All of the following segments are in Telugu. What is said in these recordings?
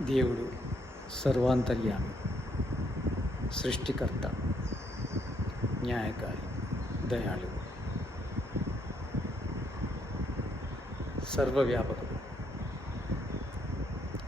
దేవుడు సర్వాంతర్యామి సృష్టికర్త న్యాయకారి దయాళు. సర్వవ్యాపకుడు.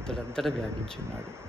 అతడంతటా వ్యాపించున్నాడు.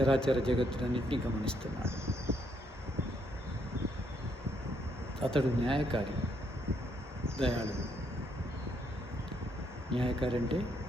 చరాచర జగత్తులన్నింటినీ గమనిస్తున్నాడు. అతడు న్యాయకారి దయాళుడు. న్యాయకారి అంటే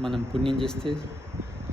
మనం పుణ్యం చేస్తే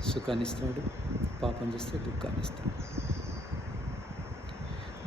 సుఖాన్ని ఇస్తాడు పాపం చేస్తే దుఃఖాన్ని ఇస్తాడు.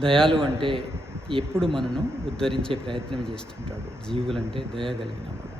దయాలు అంటే ఎప్పుడు మనను ఉద్ధరించే ప్రయత్నం చేస్తుంటాడు. జీవులంటే దయ కలిగిన వాడు.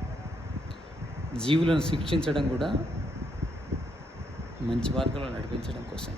జీవులను శిక్షించడం కూడా మంచి మార్గంలో నడిపించడం కోసం.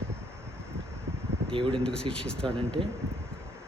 దేవుడు ఎందుకు శిక్షిస్తాడంటే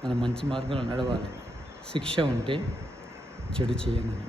మనం మంచి మార్గంలో నడవాలని శిక్ష ఉంటే చెడు చేయమని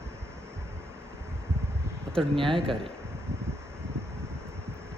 అతడు న్యాయకారి.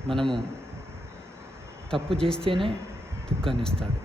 మనము తప్పు చేస్తేనే దుఃఖాన్ని ఇస్తాడు.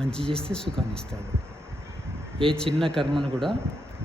మంచి చేస్తే సుఖాన్ని ఇస్తాడు. ఏ చిన్న కర్మను కూడా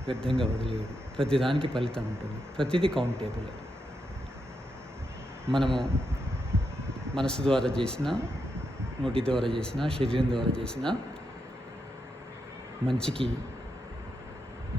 వ్యర్థంగా వదిలేయడు. ప్రతిదానికి ఫలితం ఉంటుంది. ప్రతిదీ కౌంటేబుల్ మనము మనసు ద్వారా చేసిన నోటి ద్వారా చేసిన శరీరం ద్వారా చేసిన మంచికి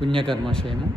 పుణ్యకర్మాశయము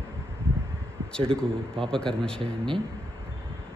చెడుకు పాపకర్మాశయాన్ని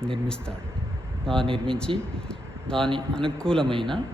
నిర్మిస్తాడు. దాన్ని నిర్మించి దాని అనుకూలమైన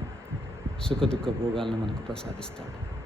సుఖదుఖ భోగాలను మనకు ప్రసాదిస్తాడు.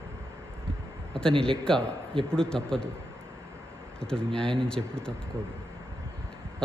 అతని లెక్క ఎప్పుడూ తప్పదు. అతడు న్యాయం నుంచి ఎప్పుడు తప్పుకోడు.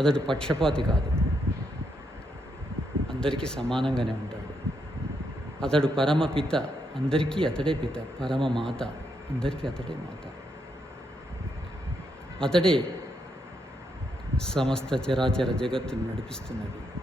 అతడు పక్షపాతి కాదు. అందరికీ సమానంగానే ఉంటాడు. అతడు పరమ పిత అందరికీ అతడే పిత. పరమ మాత అందరికీ అతడే మాత. అతడే సమస్త చరాచర జగత్తును నడిపిస్తున్నది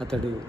అతడు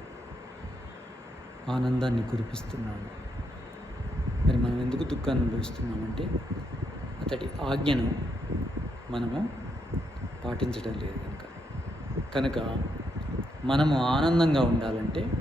ఆనందాన్ని కురిపిస్తున్నాడు. మరి మనం ఎందుకు దుఃఖాన్ని అనుభవిస్తున్నామంటే అతడి ఆజ్ఞను మనము పాటించడం లేదు కనుక. కనుక మనము ఆనందంగా ఉండాలంటే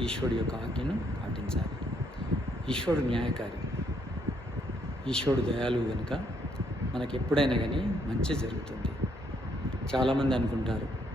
ఈశ్వరుడు యొక్క ఆజ్ఞను పాటించాలి. ఈశ్వరుడు న్యాయకారి. ఈశ్వరుడు దయాలు కనుక మనకి ఎప్పుడైనా కానీ మంచి జరుగుతుంది. చాలామంది అనుకుంటారు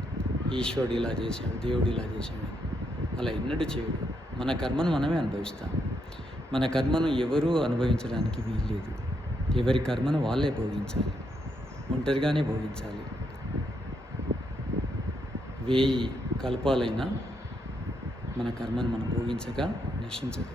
ఈశ్వరుడు ఇలా చేశాడు దేవుడు ఇలా చేశాడు అలా ఎన్నడూ చేయడు. మన కర్మను మనమే అనుభవిస్తాం. మన కర్మను ఎవరూ అనుభవించడానికి వీల్లేదు. ఎవరి కర్మను వాళ్ళే భోగించాలి ఒంటరిగానే భోగించాలి వేయి కల్పాలైనా మన కర్మను మనం భోగించక నశించదు.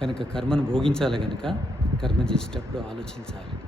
కనుక కర్మను భోగించాలి కనుక కర్మ చేసేటప్పుడు ఆలోచించాలి.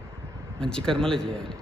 మంచి కర్మలే చేయాలి.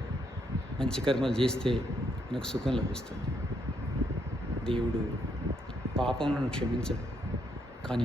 మంచి కర్మలు చేస్తే నాకు సుఖం లభిస్తుంది. దేవుడు పాపములను క్షమించడు. కానీ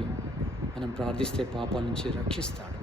మనం ప్రార్థిస్తే పాపాల నుంచి రక్షిస్తాడు.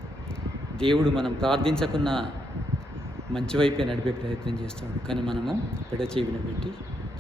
దేవుడు మనం ప్రార్థించకున్న మంచి వైపే నడిపే ప్రయత్నం చేస్తాడు. కానీ మనము పెడచేవిన పెట్టి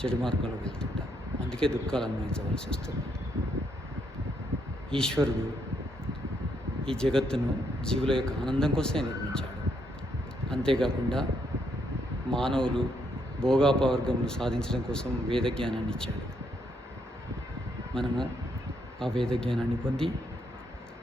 చెడు మార్గంలో వెళ్తుంటాం. అందుకే దుఃఖాలు అనుభవించవలసి వస్తుంది. ఈశ్వరుడు ఈ జగత్తును జీవుల యొక్క ఆనందం కోసమే నిర్మించాడు. అంతేకాకుండా మానవులు భోగాపవర్గంను సాధించడం కోసం వేద జ్ఞానాన్ని ఇచ్చాడు. మనము ఆ వేద జ్ఞానాన్ని పొంది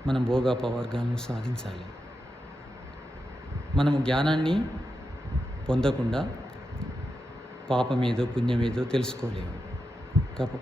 మనం భోగాపవర్గాలను సాధించాలి. మనము జ్ఞానాన్ని పొందకుండా పాపమేదో పుణ్యమేదో తెలుసుకోలేము.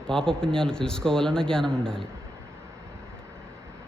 పాప పుణ్యాలు తెలుసుకోవాలన్నా జ్ఞానం ఉండాలి.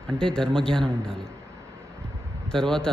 అంటే ధర్మజ్ఞానం ఉండాలి. తర్వాత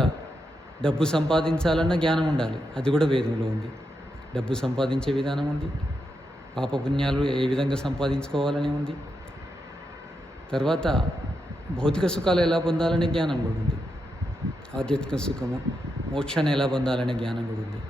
డబ్బు సంపాదించాలన్న జ్ఞానం ఉండాలి. అది కూడా వేదంలో ఉంది. డబ్బు సంపాదించే విధానం ఉంది. పాపపుణ్యాలు ఏ విధంగా సంపాదించుకోవాలని ఉంది. తర్వాత భౌతిక సుఖాలు ఎలా పొందాలనే జ్ఞానం కూడా ఉంది. ఆధ్యాత్మిక సుఖము మోక్షాన్ని ఎలా పొందాలనే జ్ఞానం కూడా ఉంది.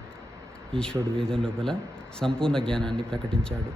ఈశ్వరుడు వేదం లోపల సంపూర్ణ జ్ఞానాన్ని ప్రకటించాడు.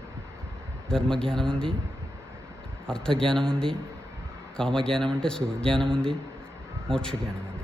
ధర్మజ్ఞానం ఉంది అర్థజ్ఞానం ఉంది కామజ్ఞానం అంటే సుఖజ్ఞానం ఉంది మోక్ష జ్ఞానం ఉంది.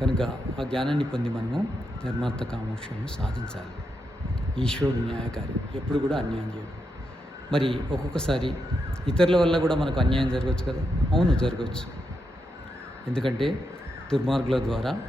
కనుక ఆ జ్ఞానాన్ని పొంది మనము ధర్మార్థ కామోక్షాలను సాధించాలి. ఈశ్వరుడు న్యాయకారి. ఎప్పుడు కూడా అన్యాయం చేయడు. మరి ఒక్కొక్కసారి ఇతరుల వల్ల కూడా మనకు అన్యాయం జరగవచ్చు కదా? అవును జరగవచ్చు ఎందుకంటే దుర్మార్గుల ద్వారా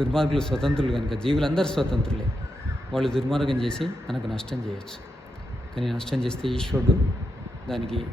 దుర్మార్గులు స్వతంత్రులు కనుక జీవులందరూ స్వతంత్రులే. వాళ్ళు దుర్మార్గం చేసి మనకు నష్టం చేయొచ్చు. కానీ నష్టం చేస్తే ఈశ్వరుడు దానికి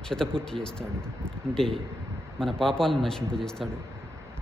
క్షతపూర్తి చేస్తాడు. అంటే మన పాపాలను నశింపజేస్తాడు.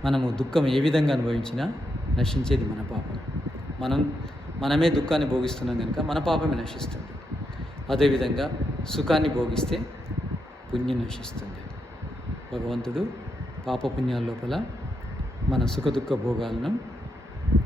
మనము దుఃఖం ఏ విధంగా అనుభవించినా నశించేది మన పాపం. మనం మనమే దుఃఖాన్ని భోగిస్తున్నాం కనుక మన పాపమే నశిస్తుంది. అదేవిధంగా సుఖాన్ని భోగిస్తే పుణ్యం నశిస్తుంది. భగవంతుడు పాపపుణ్యాల లోపల మన సుఖదుఖ భోగాలను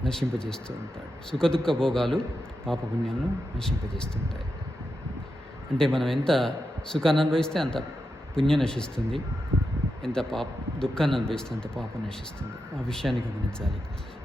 నశింపజేస్తూ ఉంటాడు. సుఖదుఖ భోగాలు పాపపుణ్యాలను నశింపజేస్తుంటాయి అంటే మనం ఎంత సుఖాన్ని అనుభవిస్తే అంత పుణ్యం నశిస్తుంది. ఎంత పాప దుఃఖాన్ని అనుభవిస్తే అంత పాపం నశిస్తుంది. ఆ విషయాన్ని గమనించాలి.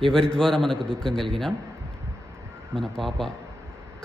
ఎవరి ద్వారా మనకు దుఃఖం కలిగినా మన పాప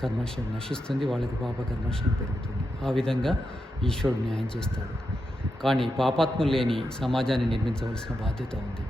కర్మశయం నశిస్తుంది వాళ్ళకి పాప కర్మశయం పెరుగుతుంది. ఆ విధంగా ఈశ్వరుడు న్యాయం చేస్తాడు. కానీ పాపాత్ములు లేని సమాజాన్ని నిర్మించవలసిన బాధ్యత ఉంది.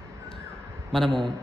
మనము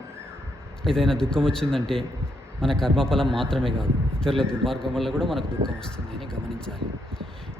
ఏదైనా దుఃఖం వచ్చిందంటే మన కర్మఫలం మాత్రమే కాదు ఇతరుల దుర్మార్గం వల్ల కూడా మనకు దుఃఖం వస్తుంది అని గమనించాలి.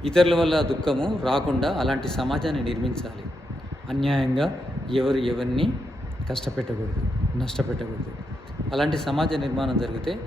ఇతరుల వల్ల దుఃఖము రాకుండా అలాంటి సమాజాన్ని నిర్మించాలి. అన్యాయంగా ఎవరు ఎవరిని కష్టపెట్టకూడదు నష్టపెట్టకూడదు. అలాంటి సమాజ నిర్మాణం జరిగితే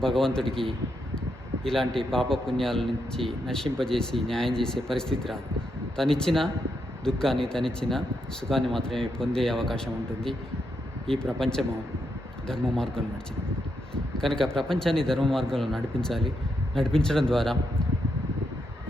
భగవంతుడికి ఇలాంటి పాప పుణ్యాల నుంచి నశింపజేసి న్యాయం చేసే పరిస్థితి రాదు. తనిచ్చిన దుఃఖాన్ని తనిచ్చిన సుఖాన్ని మాత్రమే పొందే అవకాశం ఉంటుంది. ఈ ప్రపంచము ధర్మ మార్గంలో నడిచినప్పుడు. కనుక ప్రపంచాన్ని ధర్మ మార్గంలో నడిపించాలి. నడిపించడం ద్వారా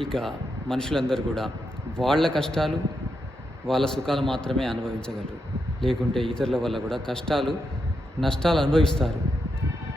ఇక మనుషులందరూ కూడా వాళ్ళ కష్టాలు వాళ్ళ సుఖాలు మాత్రమే అనుభవించగలరు. లేకుంటే ఇతరుల వల్ల కూడా కష్టాలు నష్టాలు అనుభవిస్తారు.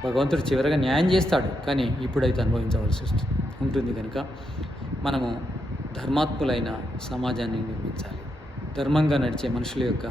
భగవంతుడు చివరగా న్యాయం చేస్తాడు కానీ ఇప్పుడైతే అనుభవించవలసి వస్తుంది. ఉంటుంది కనుక మనము ధర్మాత్ములైన సమాజాన్ని నిర్మించాలి. ధర్మంగా నడిచే మనుషుల యొక్క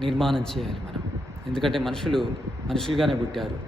నిర్మాణం చేయాలి మనం. ఎందుకంటే మనుషులు మనుషులుగానే పుట్టారు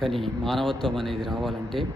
కానీ మానవత్వం అనేది రావాలంటే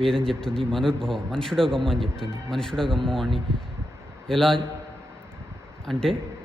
వేదం చెప్తుంది మనుర్భవం మనుషుడో గమ్ము అని చెప్తుంది. మనుషుడో గమ్ము అని ఎలా అంటే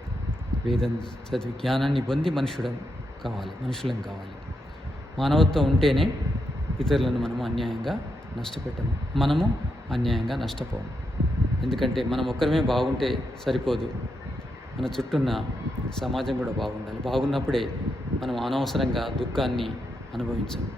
వేదం చదివి జ్ఞానాన్ని పొంది మనుషుడం కావాలి మనుషులం కావాలి. మానవత్వం ఉంటేనే ఇతరులను మనము అన్యాయంగా నష్టపెట్టము. మనము అన్యాయంగా నష్టపోము. ఎందుకంటే మనం ఒక్కరమే బాగుంటే సరిపోదు. మన చుట్టూన్న సమాజం కూడా బాగుండాలి. బాగున్నప్పుడే మనం అనవసరంగా దుఃఖాన్ని అనుభవించము.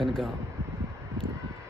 కనుక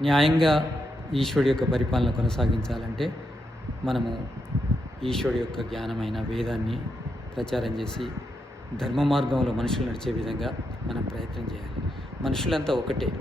న్యాయంగా ఈశ్వరుడి యొక్క పరిపాలన కొనసాగించాలంటే మనము ఈశ్వరుడి యొక్క జ్ఞానమైన వేదాన్ని ప్రచారం చేసి ధర్మ మార్గంలో మనుషులు నడిచే విధంగా మనం ప్రయత్నం చేయాలి. మనుషులంతా ఒకటే.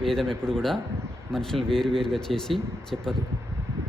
వేదం ఎప్పుడు కూడా మనుషులను వేరువేరుగా చేసి చెప్పదు.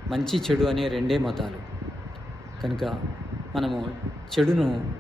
మంచి చెడు అనే రెండే మతాలు. కనుక మనము చెడును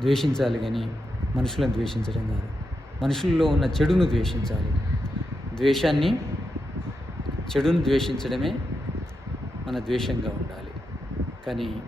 ద్వేషించాలి కానీ మనుషులను ద్వేషించడం కాదు. మనుషుల్లో ఉన్న చెడును ద్వేషించాలి. ద్వేషాన్ని చెడును ద్వేషించడమే మన ద్వేషంగా ఉండాలి. కానీ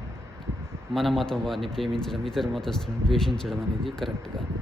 మన మతం వారిని ప్రేమించడం ఇతర మతస్థులను ద్వేషించడం అనేది కరెక్ట్ కాదు.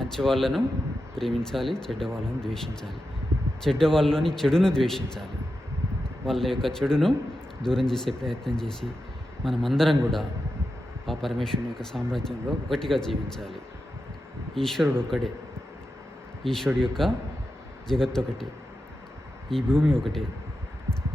మంచి వాళ్ళను ప్రేమించాలి చెడ్డ వాళ్ళను ద్వేషించాలి. చెడ్డ వాళ్ళలోని చెడును ద్వేషించాలి. వాళ్ళ యొక్క చెడును దూరం చేసే ప్రయత్నం చేసి మనమందరం కూడా ఆ పరమేశ్వరుని యొక్క సామ్రాజ్యంలో ఒకటిగా జీవించాలి. ఈశ్వరుడు ఒక్కడే. ఈశ్వరుడు యొక్క జగత్తు ఒకటే. ఈ భూమి ఒకటే.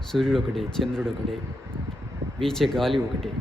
సూర్యుడు ఒకటే చంద్రుడు ఒకటే. వీచే గాలి ఒకటే.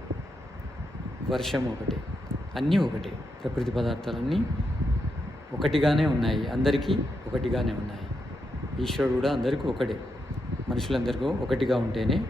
వర్షం ఒకటే అన్నీ ఒకటే. ప్రకృతి పదార్థాలన్నీ ఒకటిగానే ఉన్నాయి. అందరికీ ఒకటిగానే ఉన్నాయి. ఈశ్వరుడు కూడా అందరికీ ఒకటే. మనుషులందరికీ ఒకటిగా ఉంటేనే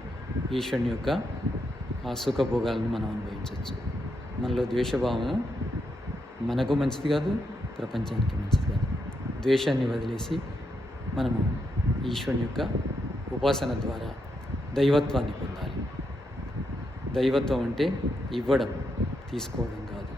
ఈశ్వరుని యొక్క ఆ సుఖభోగాలను మనం అనుభవించవచ్చు. మనలో ద్వేషభావం మనకు మంచిది కాదు ప్రపంచానికి మంచిది కాదు. ద్వేషాన్ని వదిలేసి మనము ఈశ్వరుని యొక్క ఉపాసన ద్వారా దైవత్వాన్ని పొందాలి. దైవత్వం అంటే ఇవ్వడం తీసుకోవడం కాదు.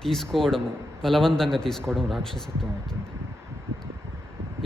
తీసుకోవడము బలవంతంగా తీసుకోవడం రాక్షసత్వం అవుతుంది.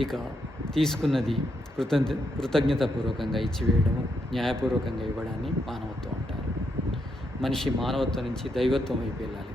ఇక తీసుకున్నది కృతజ్ఞ కృతజ్ఞతాపూర్వకంగా ఇచ్చివేయడము న్యాయపూర్వకంగా ఇవ్వడాన్ని మానవత్వం అంటారు. మనిషి మానవత్వం నుంచి దైవత్వం వైపు వెళ్ళాలి.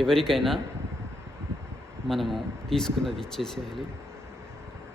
ఎవరికైనా మనము తీసుకున్నది ఇచ్చేసేయాలి.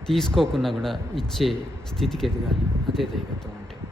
తీసుకోకుండా కూడా ఇచ్చే స్థితికి ఎదగాలి. అదే దైవత్వం అంటే.